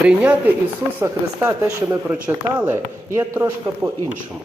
Прийняти Ісуса Христа, те, що ми прочитали, є трошки по-іншому.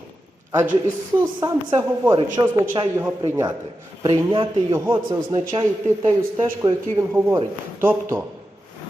Адже Ісус сам це говорить, що означає Його прийняти. Прийняти Його це означає йти тею стежкою, яку Він говорить. Тобто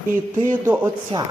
йти до Отця.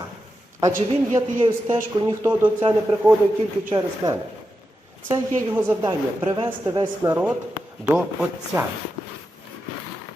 Адже Він є тією стежкою, ніхто до Отця не приходить тільки через мене. Це є його завдання привести весь народ до Отця.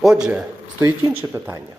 Отже, стоїть інше питання.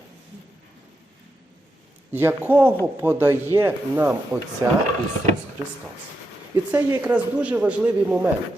Якого подає нам Отця Ісус Христос? І це є якраз дуже важливий момент.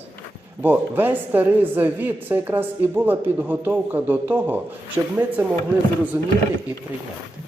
Бо весь старий завіт це якраз і була підготовка до того, щоб ми це могли зрозуміти і прийняти.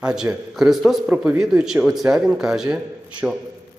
Адже Христос, проповідуючи Отця, Він каже, що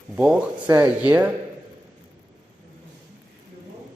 Бог це є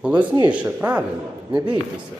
голосніше, правильно, не бійтеся.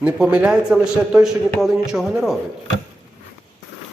Не помиляється лише той, що ніколи нічого не робить.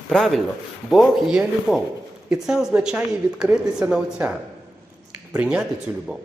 Правильно, Бог є любов. І це означає відкритися на Отця, прийняти цю любов.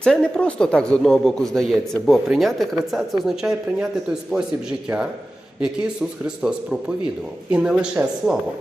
Це не просто так з одного боку здається, бо прийняти Христа це означає прийняти той спосіб життя, який Ісус Христос проповідував. І не лише Словом.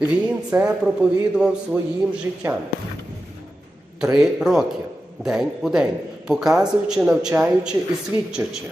Він це проповідував своїм життям. Три роки, день у день, показуючи, навчаючи і свідчачи.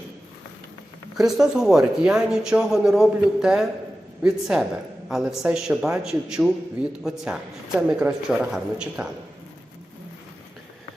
Христос говорить: я нічого не роблю те від себе, але все, що бачив, чув від Отця. Це ми якраз вчора гарно читали.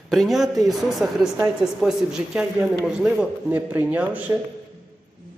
Прийняти Ісуса Христа і цей спосіб життя є неможливо, не прийнявши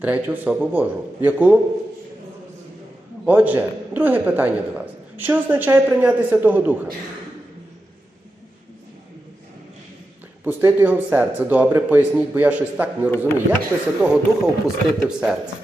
третю особу Божу. Яку? Отже, друге питання до вас. Що означає прийняти Святого Духа? Пустити його в серце. Добре, поясніть, бо я щось так не розумію. Як би Святого Духа впустити в серце?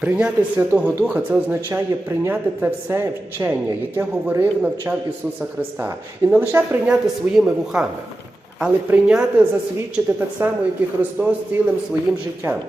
Прийняти Святого Духа це означає прийняти те все вчення, яке говорив, навчав Ісуса Христа. І не лише прийняти своїми вухами, але прийняти, засвідчити так само, як і Христос цілим своїм життям.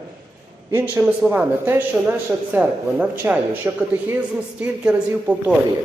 Іншими словами, те, що наша церква навчає, що катехізм стільки разів повторює,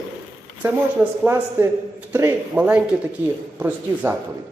це можна скласти в три маленькі такі прості заповіді.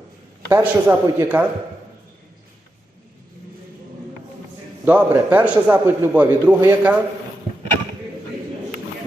Перша заповідь яка? Добре, перша заповідь любові, друга яка?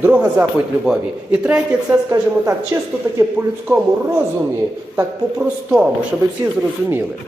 Друга заповідь любові. І третє, це, скажімо так, чисто таке по людському розумі, так по-простому, щоб всі зрозуміли.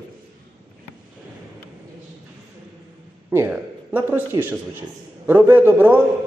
Ні, напростіше звучить. Роби добро,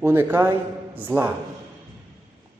уникай зла.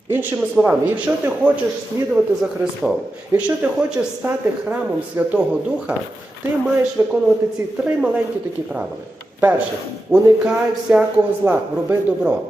Іншими словами, якщо ти хочеш слідувати за Христом, якщо ти хочеш стати храмом Святого Духа, ти маєш виконувати ці три маленькі такі правила. Перше, уникай всякого зла, роби добро.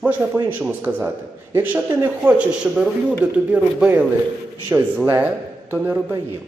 Можна по-іншому сказати. Якщо ти не хочеш, щоб люди тобі робили щось зле, то не роби їм.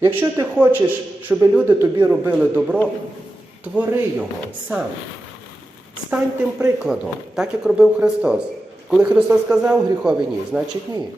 Якщо ти хочеш, щоб люди тобі робили добро, твори його сам. Стань тим прикладом, так як робив Христос. Коли Христос сказав гріхові ні, значить ні.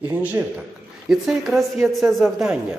І Він жив так. І це якраз є це завдання.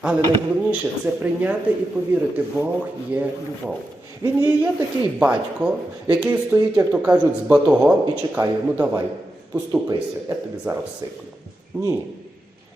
Але найголовніше це прийняти і повірити, Бог є любов. Він є, є такий батько, який стоїть, як то кажуть, з батогом і чекає, ну давай, поступися, я тобі зараз сиплю. Ні.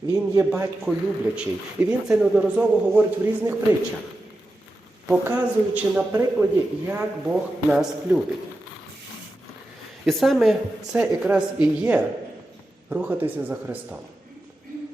Він є батько люблячий. І він це неодноразово говорить в різних притчах, показуючи на прикладі, як Бог нас любить. І саме це якраз і є рухатися за Христом.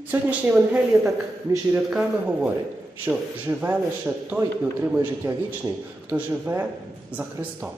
Сьогоднішнє Євангеліє так між рядками говорить, що живе лише той і отримує життя вічне, хто живе за Христом.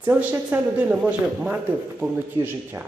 Це лише ця людина може мати в повноті життя.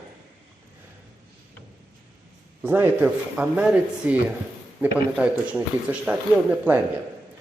Знаєте, в Америці, не пам'ятаю точно, який це штат, є одне плем'я,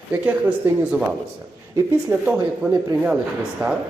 яке християнізувалося. І після того, як вони прийняли Христа,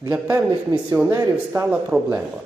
для певних місіонерів стала проблема.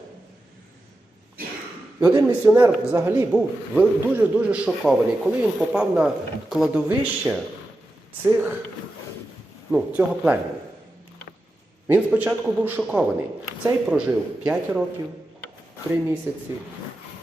І один місіонер взагалі був дуже-дуже шокований, коли він попав на кладовище цих, ну, цього племені. Він спочатку був шокований. Цей прожив 5 років, 3 місяці,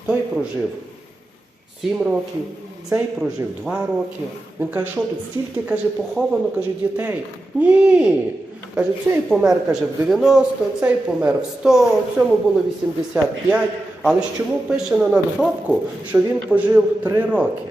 той прожив 7 років, цей прожив 2 роки. Він каже, що тут стільки каже, поховано, каже, дітей. Ні. Каже, цей помер, каже, в 90, цей помер в 100, цьому було 85. Але ж чому пише на надгробку, що він пожив 3 роки?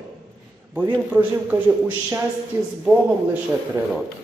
Бо він прожив, каже, у щасті з Богом лише три роки.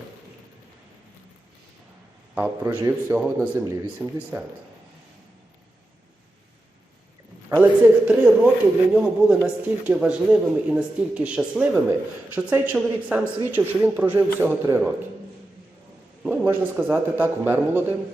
А прожив всього на землі 80. Але цих три роки для нього були настільки важливими і настільки щасливими, що цей чоловік сам свідчив, що він прожив всього три роки. Ну і можна сказати так, вмер молодим.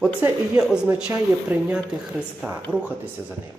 Оце і є означає прийняти Христа, рухатися за Ним,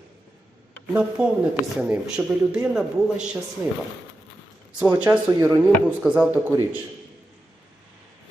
наповнитися ним, щоб людина була щаслива. Свого часу Єронім був сказав таку річ,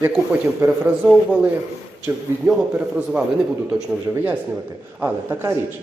яку потім перефразовували, чи від нього перефразували, не буду точно вже вияснювати, але така річ,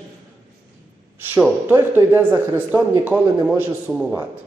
що той, хто йде за Христом, ніколи не може сумувати.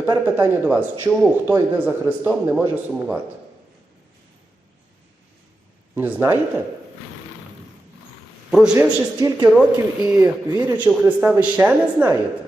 Тепер питання до вас, чому хто йде за Христом не може сумувати? Не знаєте? Проживши стільки років і вірячи в Христа, ви ще не знаєте?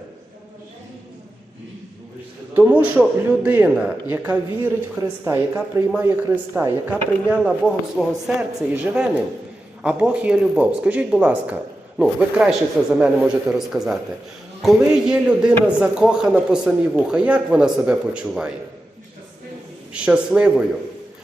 Тому що людина, яка вірить в Христа, яка приймає Христа, яка прийняла Бога в свого серця і живе ним, а Бог є любов. Скажіть, будь ласка, ну ви краще це за мене можете розказати. Коли є людина закохана по самі вуха, як вона себе почуває? Щасливою.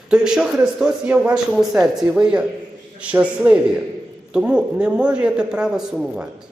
То якщо Христос є в вашому серці, і ви є щасливі, тому не можете права сумувати.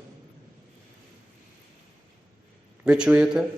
Ви чуєте?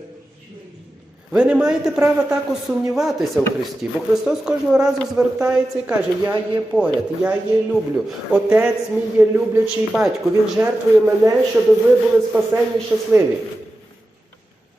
Ви не маєте права також сумніватися в Христі, бо Христос кожного разу звертається і каже, я є поряд, я є люблю. Отець мій є люблячий батько. Він жертвує мене, щоб ви були спасені і щасливі.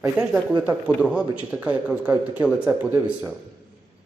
А йдеш деколи так по Дрогобичі, така, як кажуть, таке лице подивися,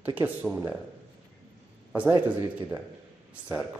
таке сумне. А знаєте, звідки йде? З церкви.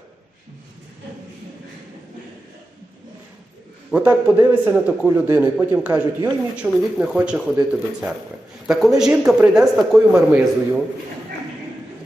Отак подивися на таку людину і потім кажуть, йой, мій чоловік не хоче ходити до церкви. Та коли жінка прийде з такою мармизою,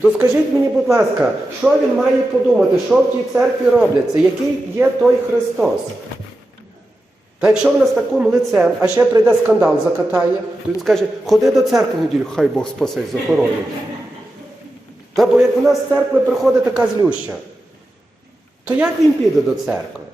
то скажіть мені, будь ласка, що він має подумати, що в тій церкві робляться, який є той Христос? Та якщо вона з таким лицем, а ще прийде скандал, закатає, то він скаже, ходи до церкви в неділю, хай Бог спасе, захоронить. Та бо як вона з церкви приходить така злюща, то як він піде до церкви?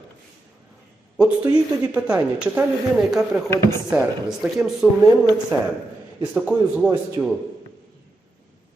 От стоїть тоді питання, чи та людина, яка приходить з церкви, з таким сумним лицем і з такою злостю,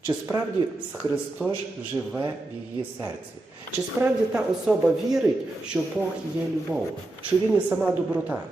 чи справді Христос живе в її серці? Чи справді та особа вірить, що Бог є любов, що Він є сама доброта?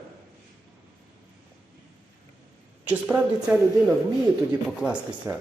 Чи справді ця людина вміє тоді покластися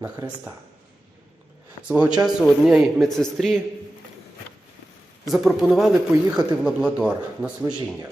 на Христа? Свого часу одній медсестрі запропонували поїхати в Лабладор на служіння.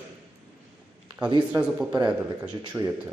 Але її зразу попередили, каже, чуєте,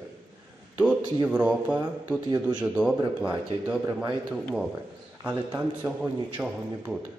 тут Європа, тут є дуже добре, платять, добре, маєте умови, але там цього нічого не буде.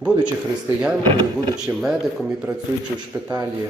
Будучи християнкою, будучи медиком і працюючи в шпиталі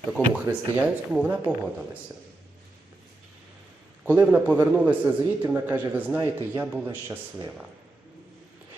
такому християнському, вона погодилася. Коли вона повернулася звідти, вона каже, ви знаєте, я була щаслива.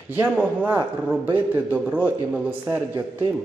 Я могла робити добро і милосердя тим,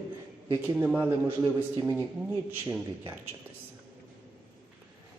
які не мали можливості мені нічим віддячитися.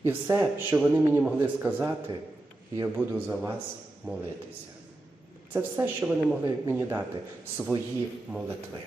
І все, що вони мені могли сказати, я буду за вас молитися. Це все, що вони могли мені дати, свої молитви.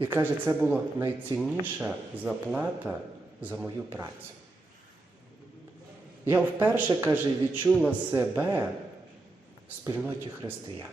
І каже, це була найцінніша заплата за мою працю. Я вперше, каже, відчула себе спільноті християн,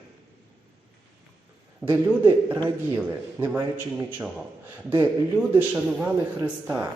де люди раділи, не маючи нічого, де люди шанували Христа,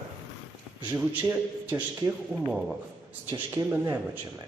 живучи в тяжких умовах, з тяжкими немочами,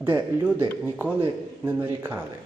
де люди ніколи не нарікали,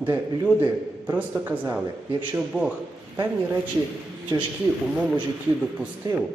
де люди просто казали, якщо Бог певні речі тяжкі у моєму житті допустив,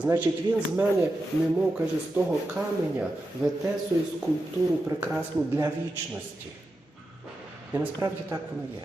Значить, він з мене, немов каже, з того каменя витесує скульптуру прекрасну для вічності. І насправді так воно є.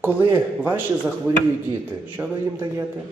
Коли ваші захворіють діти, що ви їм даєте?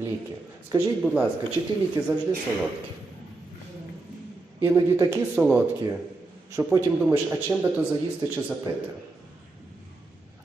Ліки. Скажіть, будь ласка, чи ті ліки завжди солодкі? Іноді такі солодкі, що потім думаєш, а чим би то заїсти чи запити?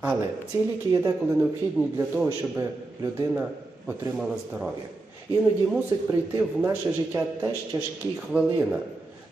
Але ці ліки є деколи необхідні для того, щоб людина отримала здоров'я. Іноді мусить прийти в наше життя теж тяжкі хвилина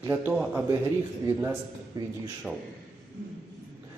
для того, аби гріх від нас відійшов.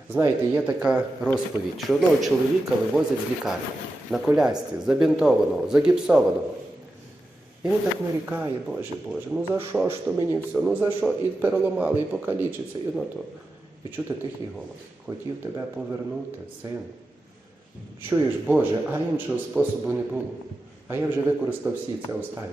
Знаєте, є така розповідь, що одного чоловіка вивозять з лікарні на колясці, забінтованого, загіпсованого. І він так нарікає, Боже, Боже, ну за що ж то мені все? Ну за що? І переламали, і покалічиться, і на то. І чути тихий голос. Хотів тебе повернути, син. Чуєш, Боже, а іншого способу не було. А я вже використав всі, це останнє.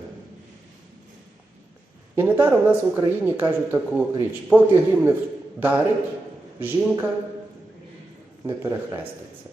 І недаром в нас в Україні кажуть таку річ: поки грім не вдарить, жінка не перехреститься.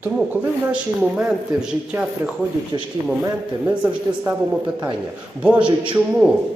Тому, коли в наші моменти в життя приходять тяжкі моменти, ми завжди ставимо питання: Боже, чому?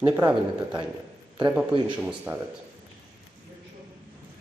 Неправильне питання. Треба по-іншому ставити.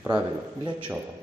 Правильно, для чого?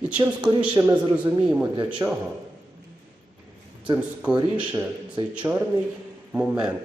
І чим скоріше ми зрозуміємо для чого, тим скоріше цей чорний момент,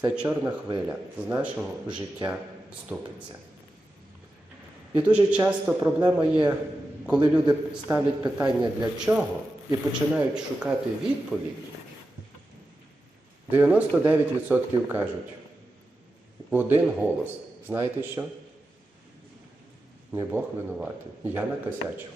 ця чорна хвиля з нашого життя вступиться. І дуже часто проблема є, коли люди ставлять питання для чого і починають шукати відповідь. 99% кажуть в один голос. Знаєте що? Не Бог винуватий. Я накосячив.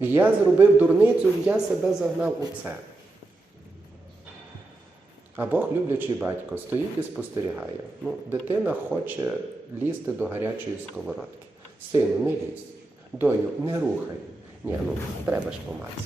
Я зробив дурницю, я себе загнав у це. А Бог, люблячий батько, стоїть і спостерігає. Ну, дитина хоче лізти до гарячої сковородки. Сину, не лізь. Доню, не рухай. Ні, ну треба ж помацати.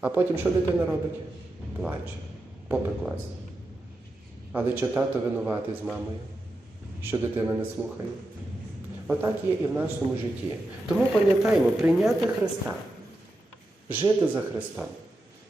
А потім що дитина робить? Плаче, попеклась. Але чи тато винуватий з мамою, що дитина не слухає? Отак є і в нашому житті. Тому пам'ятаємо, прийняти Христа, жити за Христом.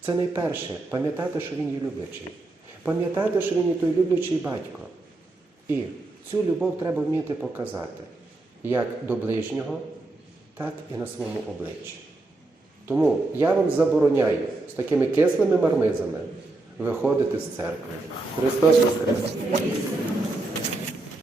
Це найперше пам'ятати, що Він є люблячий. Пам'ятати, що Він є той люблячий батько. І цю любов треба вміти показати як до ближнього, так і на своєму обличчі. Тому я вам забороняю з такими кислими мармизами виходити з церкви. Христос Воскрес!